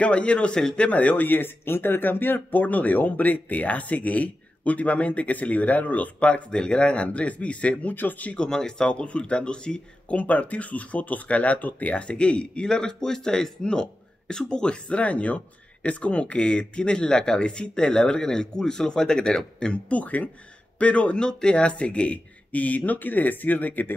Caballeros, el tema de hoy es ¿intercambiar porno de hombre te hace gay? Últimamente que se liberaron los packs del gran Andrés Vice, muchos chicos me han estado consultando si compartir sus fotos calato te hace gay. Y la respuesta es no. Es un poco extraño. Es como que tienes la cabecita de la verga en el culo y solo falta que te empujen, pero no te hace gay. Y no quiere decir de que te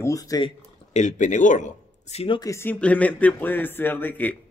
guste el pene gordo, sino que simplemente puede ser de que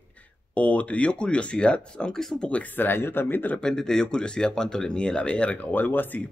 o te dio curiosidad, aunque es un poco extraño, también de repente te dio curiosidad cuánto le mide la verga o algo así.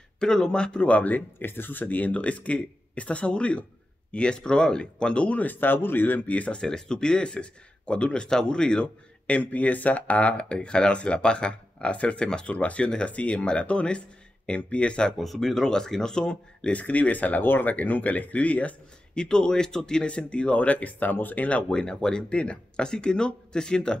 Pero lo más probable esté sucediendo es que estás aburrido. Y es probable. Cuando uno está aburrido empieza a hacer estupideces. Cuando uno está aburrido empieza a eh, jalarse la paja, a hacerse masturbaciones así en maratones, empieza a consumir drogas que no son, le escribes a la gorda que nunca le escribías y todo esto tiene sentido ahora que estamos en la buena cuarentena. Así que no te sientas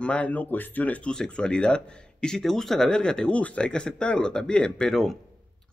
mal, no cuestiones tu sexualidad. Y si te gusta la verga, te gusta, hay que aceptarlo también. Pero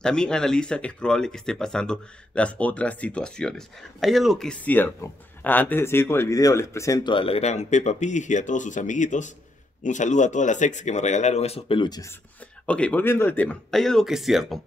también analiza que es probable que esté pasando las otras situaciones. Hay algo que es cierto. Ah, antes de seguir con el video, les presento a la gran Peppa Pig y a todos sus amiguitos. Un saludo a todas las ex que me regalaron esos peluches. Ok, volviendo al tema. Hay algo que es cierto.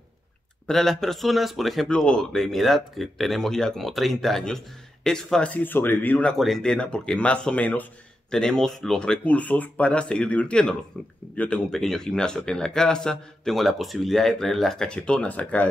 Para las personas, por ejemplo, de mi edad, que tenemos ya como 30 años, es fácil sobrevivir una cuarentena porque más o menos tenemos los recursos para seguir divirtiéndonos. Yo tengo un pequeño gimnasio acá en la casa, tengo la posibilidad de traer las cachetonas acá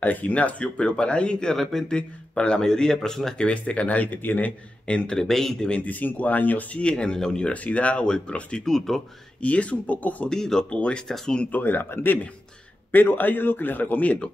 al, gimnasio, pero para alguien que de repente, para la mayoría de personas que ve este canal que tiene entre 20 y 25 años, siguen en la universidad o el prostituto, y es un poco jodido todo este asunto de la pandemia. Pero hay algo que les recomiendo.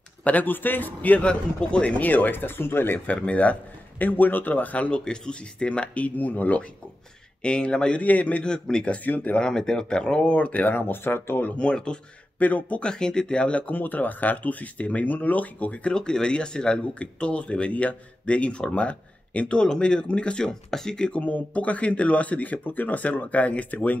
Para que ustedes pierdan un poco de miedo a este asunto de la enfermedad, es bueno trabajar lo que es tu sistema inmunológico. En la mayoría de medios de comunicación te van a meter terror, te van a mostrar todos los muertos, pero poca gente te habla cómo trabajar tu sistema inmunológico, que creo que debería ser algo que todos deberían de informar en todos los medios de comunicación. Así que como poca gente lo hace, dije, ¿por qué no hacerlo acá en este buen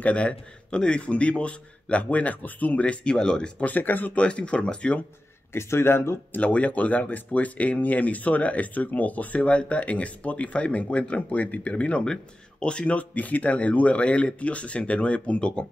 canal donde difundimos las buenas costumbres y valores? Por si acaso toda esta información que estoy dando la voy a colgar después en mi emisora. Estoy como José Balta en Spotify, me encuentran, pueden tipear mi nombre. O si no, digitan el URL tío69.com.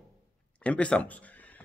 Empezamos.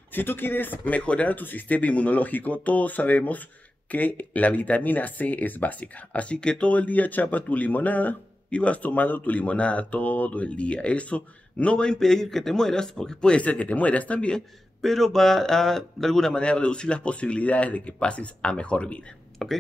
Si tú quieres mejorar tu sistema inmunológico, todos sabemos que la vitamina C es básica. Así que todo el día chapa tu limonada y vas tomando tu limonada todo el día. Eso no va a impedir que te mueras, porque puede ser que te mueras también, pero va a de alguna manera reducir las posibilidades de que pases a mejor vida. ¿ok?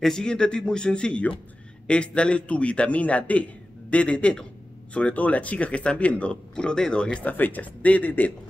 El siguiente tip muy sencillo es darle tu vitamina D, D de dedo. Sobre todo las chicas que están viendo, puro dedo en estas fechas, D de dedo.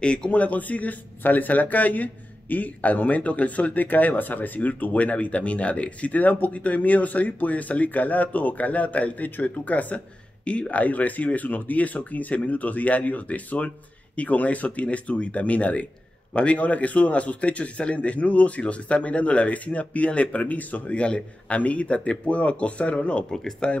Eh, ¿Cómo la consigues? Sales a la calle, y al momento que el sol te cae vas a recibir tu buena vitamina D. Si te da un poquito de miedo salir, puedes salir calato o calata del techo de tu casa y ahí recibes unos 10 o 15 minutos diarios de sol y con eso tienes tu vitamina D. Más bien ahora que suban a sus techos y salen desnudos y los está mirando la vecina, pídanle permiso, dígale, amiguita, ¿te puedo acosar o no? Porque está de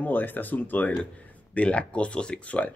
moda este asunto del, del acoso sexual.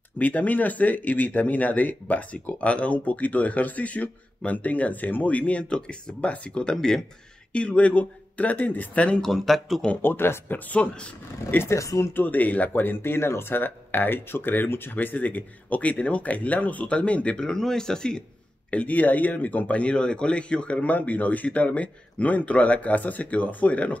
Vitamina C y vitamina D básico. Hagan un poquito de ejercicio, manténganse en movimiento, que es básico también, y luego traten de estar en contacto con otras personas. Este asunto de la cuarentena nos ha, hecho creer muchas veces de que, ok, tenemos que aislarnos totalmente, pero no es así. El día de ayer mi compañero de colegio, Germán, vino a visitarme, no entró a la casa, se quedó afuera, nos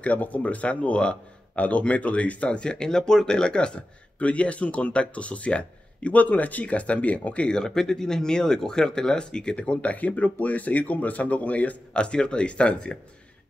quedamos conversando a, a dos metros de distancia en la puerta de la casa, pero ya es un contacto social. Igual con las chicas también, ok, de repente tienes miedo de cogértelas y que te contagien, pero puedes seguir conversando con ellas a cierta distancia.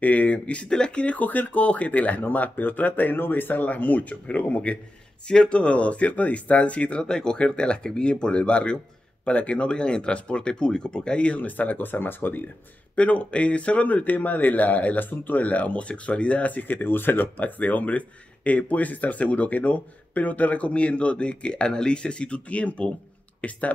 Eh, y si te las quieres coger, cógetelas nomás, pero trata de no besarlas mucho, pero como que cierto, cierta distancia y trata de cogerte a las que viven por el barrio para que no vengan en transporte público, porque ahí es donde está la cosa más jodida. Pero eh, cerrando el tema del asunto de la homosexualidad, si es que te gustan los packs de hombres, eh, puedes estar seguro que no, pero te recomiendo de que analices si tu tiempo está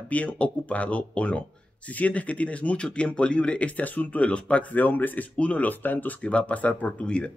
bien ocupado o no. Si sientes que tienes mucho tiempo libre, este asunto de los packs de hombres es uno de los tantos que va a pasar por tu vida.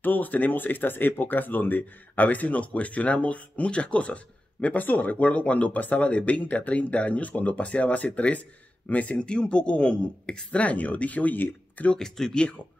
Todos tenemos estas épocas donde a veces nos cuestionamos muchas cosas. Me pasó, recuerdo cuando pasaba de 20 a 30 años, cuando pasé a base 3, me sentí un poco extraño. Dije, oye, creo que estoy viejo.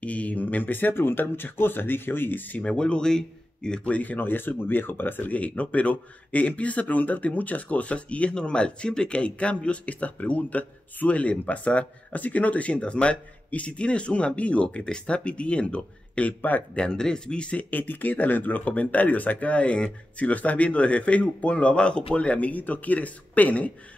Y me empecé a preguntar muchas cosas. Dije, oye, si me vuelvo gay, y después dije, no, ya soy muy viejo para ser gay, ¿no? Pero eh, empiezas a preguntarte muchas cosas y es normal, siempre que hay cambios, estas preguntas suelen pasar, así que no te sientas mal y si tienes un amigo que te está pidiendo el pack de Andrés Vice, etiquétalo entre los comentarios acá en, si lo estás viendo desde Facebook, ponlo abajo, ponle amiguito, ¿quieres pene?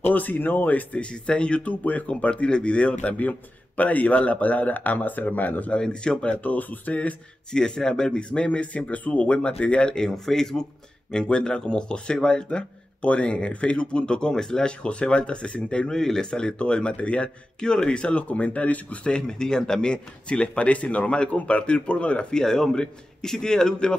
O si no, este, si está en YouTube, puedes compartir el video también para llevar la palabra a más hermanos. La bendición para todos ustedes. Si desean ver mis memes, siempre subo buen material en Facebook. Me encuentran como José Balta. Ponen facebook.com slash josebalta69 y les sale todo el material. Quiero revisar los comentarios y que ustedes me digan también si les parece normal compartir pornografía de hombre. Y si tienen algún tema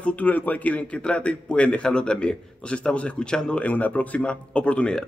futuro del cual quieren que trate, pueden dejarlo también. Nos estamos escuchando en una próxima oportunidad.